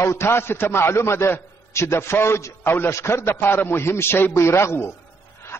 او تاسې ته معلومه ده چې د فوج او لشکر د پاره مهم شی بیرغ و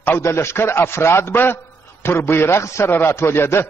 او د لشکر افراد به پر بیرغ سره راټولېده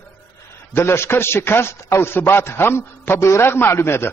د لشکر شکست او ثبات هم په بیرغ معلومېده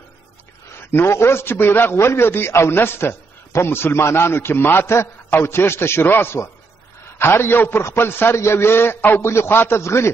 نو اوس چې بیرغ ولوېدی او نسته په مسلمانانو کې ماته او تېښته شروع سوه هر یو پر خپل سر یوې او بلې خواته ځغلي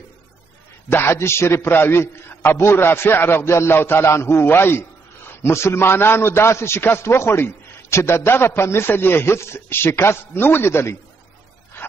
د حدیث شریف راوي ابو رافع رضی الله تعالی عنه وایي مسلمانانو داسې شکست وخوړی چې د دغه په مثل یې هیڅ شکست نه و لیدلی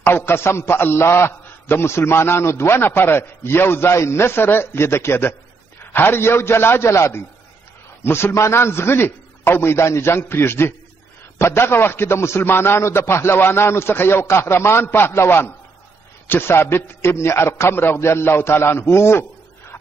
او قسم په الله د مسلمانانو دوه نفره یو ځای نه سره لیده کېده هر یو جلا جلا دی مسلمانان زغلي او میدان جنگ پرېږدي په دغه وخت کې د مسلمانانو د پهلوانانو څخه یو قهرمان پهلوان چې ثابت ابن ارقم رضی الله تعالی عنه و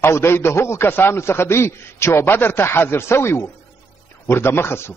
او دی د هغو کسانو څخه دی چې و بدر ته حاضر سوی و وردمخه سو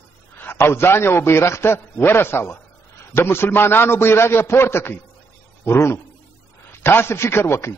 او ځان یې و بیرغ ته ورساوه د مسلمانانو بیرغ یې پورته کړي ورونو تاسې فکر وکړئ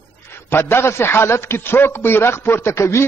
په دغسې حالت کې څوک بیرغ پورته کوي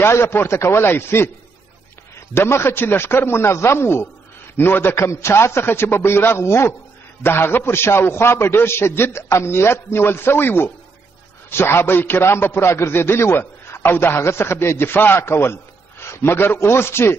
یا یې پورته کولای سي د مخه چې لښکر منظم وو نو د کم چا څخه چې به بیرغ وو د هغه پر شاوخوا به ډېر شدید امنیت نیول سوی وو صحابه کرام به پر راګرځېدلي وه او د هغه څخه به دفاع کول مګر اوس چې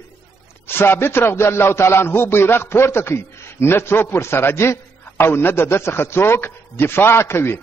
ثابت رضی الله تعالی عنه بیرغ پورته کوي نه څوک ورسره دي او نه د ده څخه څوک دفاع کوي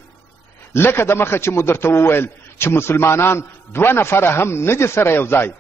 لکه د مخه چې مو درته وویل چې مسلمانان دوه نفره هم نه دي سره یو ځای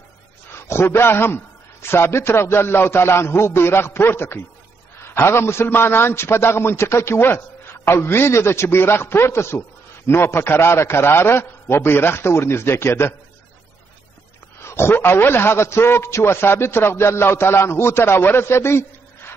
خو بیا هم ثابت رضی الله تعالی عنه بیرغ پورته کوي هغه مسلمانان چې په دغه منطقه کې وه او ویلې ده چې بیرغ پورته سو نو په کراره کراره و بیرغ ته ورنږدې کېده خو اول هغه څوک چې و ثابت رضی الله تعالی عنه ته راورسېدی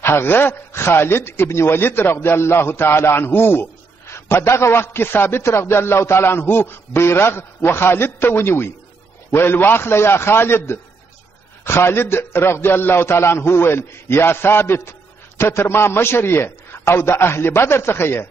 هغه خالد ابن ولید رضی الله تعالی عنه و په دغه وخت کې ثابت رضی الله تعالی عنه بیرغ و خالد ته ونیوی ویل واخله یا خالد خالد رضی الله تعالی عنه ویل یا ثابت ته تر ما مشر یې او د اهل بدر څخه یې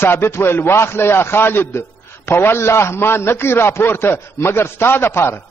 ثابت ویل واخله یا خالد په والله ما نه کوي راپورته مګر ستا دپاره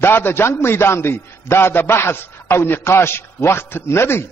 دا د جنګ میدان دی دا د بحث او نقاش وخت نه دی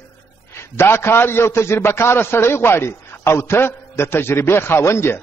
دا کار یو تجربه کاره سړی غواړي او ته د تجربې خاوند یې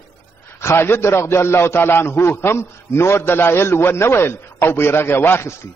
خالد رضی الله تعالی عنه هم نور دلایل و نه ویل او بیرغ یې واخیستی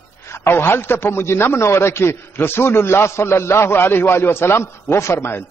او هلته په مدینه منوره کې رسول الله صلی الله علیه و وسلم وفرمایل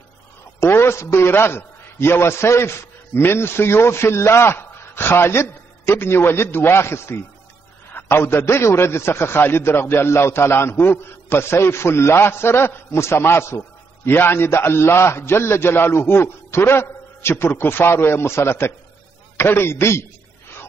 اوس بیرغ یوه سیف من سیوف الله خالد ابن ولید واخیستی او د دغې ورځې څخه خالد رضی الله تعالی عنه په سیف الله سره مسما سو یعنی د الله جل جلاله توره چې پر کفارو یې مسلط کړی دی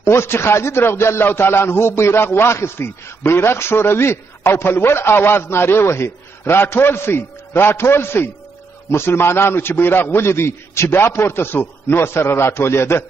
اوس چې خالد رضی الله تعالی عنه بیرغ واخیستی بیرغ ښوروي او په لوړ آواز نارې وهي راټول سئ راټول سئ مسلمانانو چې بیرغ ولیدی چې بیا پورته سو نو سره راټولېده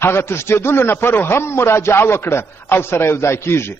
هغه تښتېدلو نفرو هم مراجعه وکړه او سره یو ځای کیږي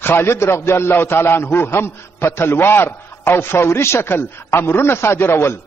خالد رضی الله تعالی عنه هم په تلوار او فوري شکل امرونه صادرول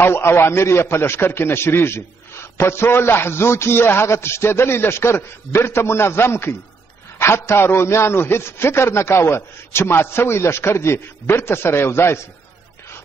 او اوامر یې په لښکر کې نشریږي په څو لحظو کې یې هغه تښتېدلی لښکر بیرته منظم کړي حتی رومیانو هیڅ فکر نه کاوه چې مات سوی لښکر دې بیرته سره یو ځای سي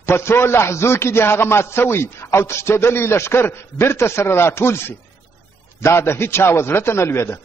په څو لحظو کې دې هغه مات سوی او تښتېدلی لښکر بیرته سره راټول سي دا د هیچا و زړه ته نه لوېده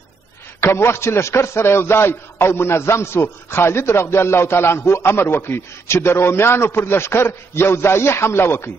کوم وخت چې لښکر سره یو ځای او منظم سو خالد رضی الله تعالی عنه امر وکړي چې د رومیانو پر لښکر یو ځایي حمله وکړي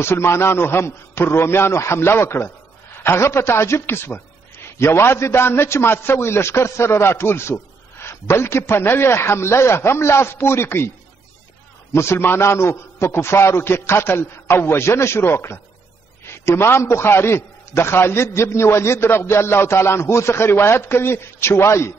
مسلمانانو هم پر رومیانو حمله وکړه هغه په تعجب کې سوه یوازې دا نه چې مات سوی لښکر سره راټول سو بلکې په نوې حمله یې هم لاس پورې کوي مسلمانانو په کفارو کې قتل او وژنه شروع کړه امام بخاري د خالد ابن ولید رضی الله تعالی عنه څخه روایت کوي چې وایي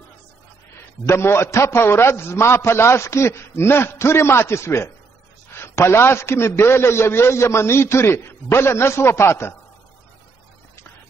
د مؤته په ورځ زما په لاس کې نه تورې ماتې سوې په لاس کې مې بې له یوې یمنۍ تورې بله نه سوه پاته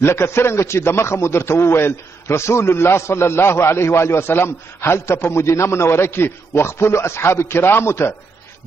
لکه څرنګه چې د مخه مو درته وویل رسول الله صلی الله علیه و علیه وسلم هلته په مدینه منوره کې و خپلو اصحاب کرامو ته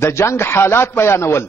د جنگ حالات بیانول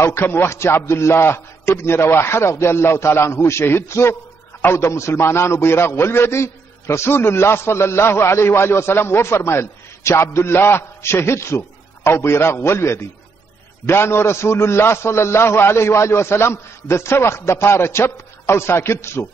او کوم وخت چې عبدالله ابن رواحه رضی الله تعالی عنه شهید سو او د مسلمانانو بیرغ ولوېدی رسول الله صلی الله علیه و آله وسلم وفرمایل چې عبدالله شهید سو او بیرغ ولوېدی بیا نو رسول الله صلی الله علیه و آله وسلم د څه وخت دپاره چپ او ساکت سو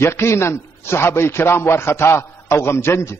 یقینا صحابه کرام وارخطا او غمجن دي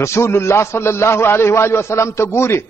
رسول الله صلی الله علیه و آله وسلم ته ګوري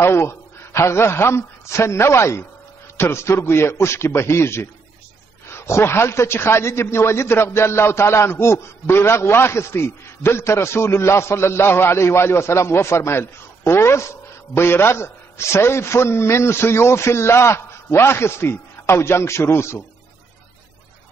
او هغه هم څه نه وایي تر سترګو یې اوښکې بهیږي خو هلته چې خالد ابن ولید رضی الله تعالی عنه بیرغ واخیستی دلته رسول الله صلی الله علیه و آله وسلم وفرمایل اوس بیرغ سیف من سیوف الله واخیستی او جنگ شروع سو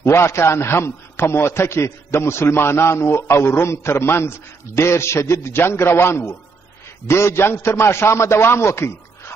واقعا هم په موته کې د مسلمانانو او روم ترمنځ ډېر شدید جنګ روان و دې جنګ تر ماښامه دوام وکړي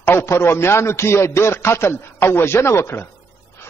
او په رومیانو کې یې ډېر قتل او وژنه وکړه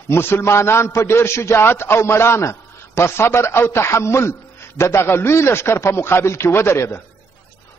مسلمانان په ډېر شجاعت او مړانه په صبر او تحمل د دغه لوی لښکر په مقابل کې ودرېده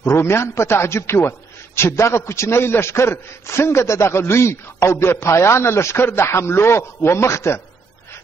رومیان په تعجب کې وه چې دغه کوچنی لښکر څنګه د دغه لوی او بې پایانه لښکر د حملو و مخته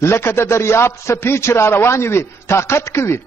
لکه د دریاب څپې چې را روانې وي طاقت کوي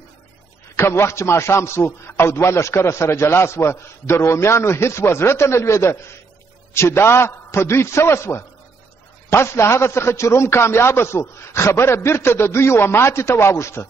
کم وخت چې ماښام سو او دوه لښکره سره جلا سوه د رومیانو هیڅ و زړه ته نه لوېده چې دا په دوی څه وسوه پس له هغه څخه چې روم کامیابه سو خبره بیرته د دوی و ماتې ته واوښته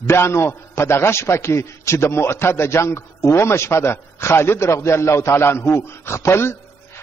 بیا نو په دغه شپه کې چې د معته د جنګ اوومه شپه ده خالد رضی الله تعالی عنه خپل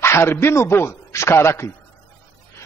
حربي نبوغ ښکاره کوي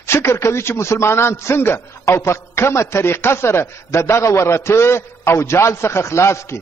فکر کوي چې مسلمانان څنګه او په کومه طریقه سره د دغه ورتې او جال څخه خلاص کړي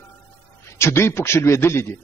چې دوی پکښې لوېدلي دي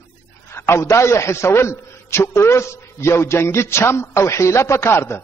او دا یې حسول چې اوس یو جنګي چم او حیله په کار ده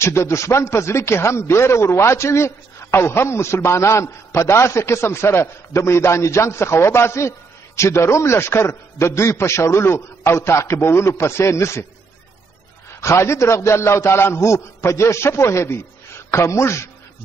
چې د دښمن په زړه کې هم بیره ور واچوي او هم مسلمانان په داسې قسم سره د میدان جنګ څخه وباسي چې د روم لشکر د دوی په شړلو او تعقیبولو پسې نسی خالد رضی الله تعالی عنه په دې ښه پوهېدی که موږ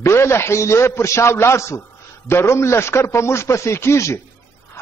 بې له حیلې پر شا ولاړ سو د روم لشکر په موږ پسې کیږي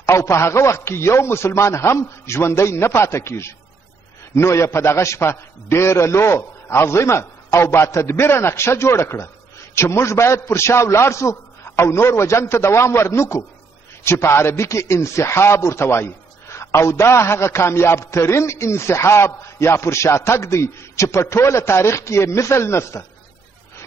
او په هغه وخت کې یو مسلمان هم ژوندی نه پاته کیږي نو یې په دغه شپه ډېره لو عظیمه او با تدبیره نقشه جوړه کړه چې موږ باید پر شا ولاړ سو او نور و جنګ ته دوام ورنکو چې په عربي کې انسحاب ورته وایي او دا هغه کامیاب ترین انسحاب یا پر شاتګ دی چې په ټوله تاریخ کې یې مثل نسته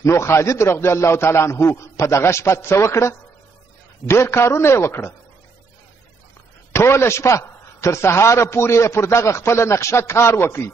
نو خالد رضی الله تعالی عنه په دغه شپه څه وکړه ډېر کارونه یې وکړه ټوله شپه تر سهاره پورې یې پر دغه خپله نقشه کار وکړي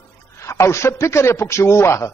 او ښه فکر یې پکښې وواهه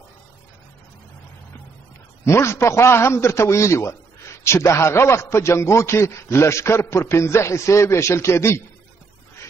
موږ پخوا هم درته ویلي وه چې د هغه وخت په جنګو کې لښکر پر پنځه حصې ویشل کېدی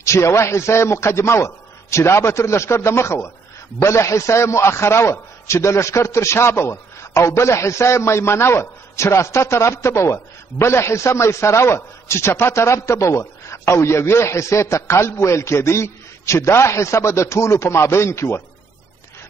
چې یوه حصه یې مقدمه وه چې دا به تر لښکر د مخه وه بله حصه یې مؤخره وه چې د لښکر تر شا به وه او بله حصه یې میمنه وه چې راسته طرف ته به وه بله حصه میسره وه چې چپه طرف ته به وه او یوې حصې ته قلب ویل کېدی چې دا حصه به د ټولو په مابین کې وه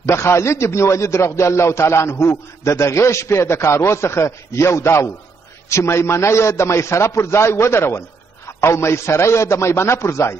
د خالد ابن ولید رضی الله تعالی عنه د دغې شپې د کارو څخه یو دا و چې میمنه یې د میسره پر ځای ودرول او میسره یې د میمنه پر ځای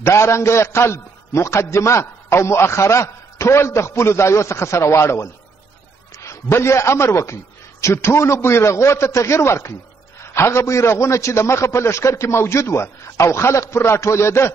دا رنګ یې قلب مقدمه او مؤخره ټول د خپلو ځایو څخه سره واړول بل یې امر وکړ چې ټولو بیرغو ته تغیر ورکړي هغه بیرغونه چې د مخه په لښکر کې موجود وه او خلق پر راټولېده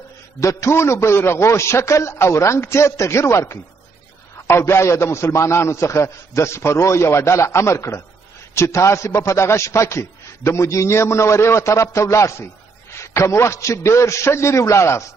د ټولو بیرغو شکل او رنګ ته تغیر ورکړي او بیا یې د مسلمانانو څخه د سپرو یوه ډله امر کړه چې تاسې به په دغه شپه کې د مدینې منورې و طرف ته ولاړ شئ کم وخت چې ډېر ښه لرې ولاړاست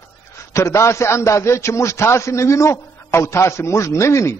تر داسې اندازې چې موږ تاسې نه وینو او تاسې موږ نه وینئ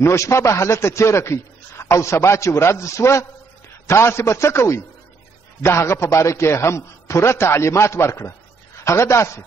نو شپه به هلته تېره کړئ او سبا چې ورځ سوه تاسې به څه کوئ د هغه په باره کې هم پوره تعلیمات ورکړه هغه داسې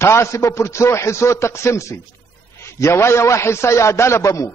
تاسې به پر څو حصو تقسیم سئ یوه یوه حصه یا ډله به مو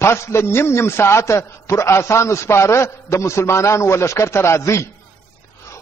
پس له نیم نیم ساعته پر آسانو سپاره د مسلمانانو و لښکر ته راځئ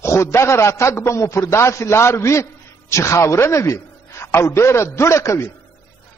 خو دغه راتګ به مو پر داسې لار وي چې خاورنه وي او ډېره دوړه کوي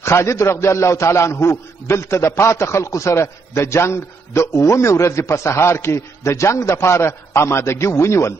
خالد رضی الله تعالی عنه دلته د پاته خلقو سره د جنګ د اوومې ورځې په سهار کې د جنګ دپاره آمادګي ونیول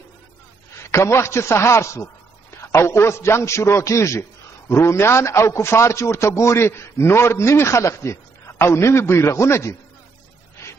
کم وخت چې سهار سو او اوس جنګ شروع کیږي رومیان او کفار چې ورته ګوري نور نوي خلق دي او نوي بیرغونه دي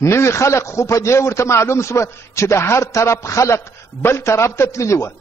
نوي خلق خو په دې ورته معلوم سوه چې د هر طرف خلق بل طرف ته تللي وه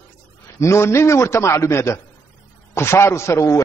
نو نوي ورته معلومېده کفارو سره وویل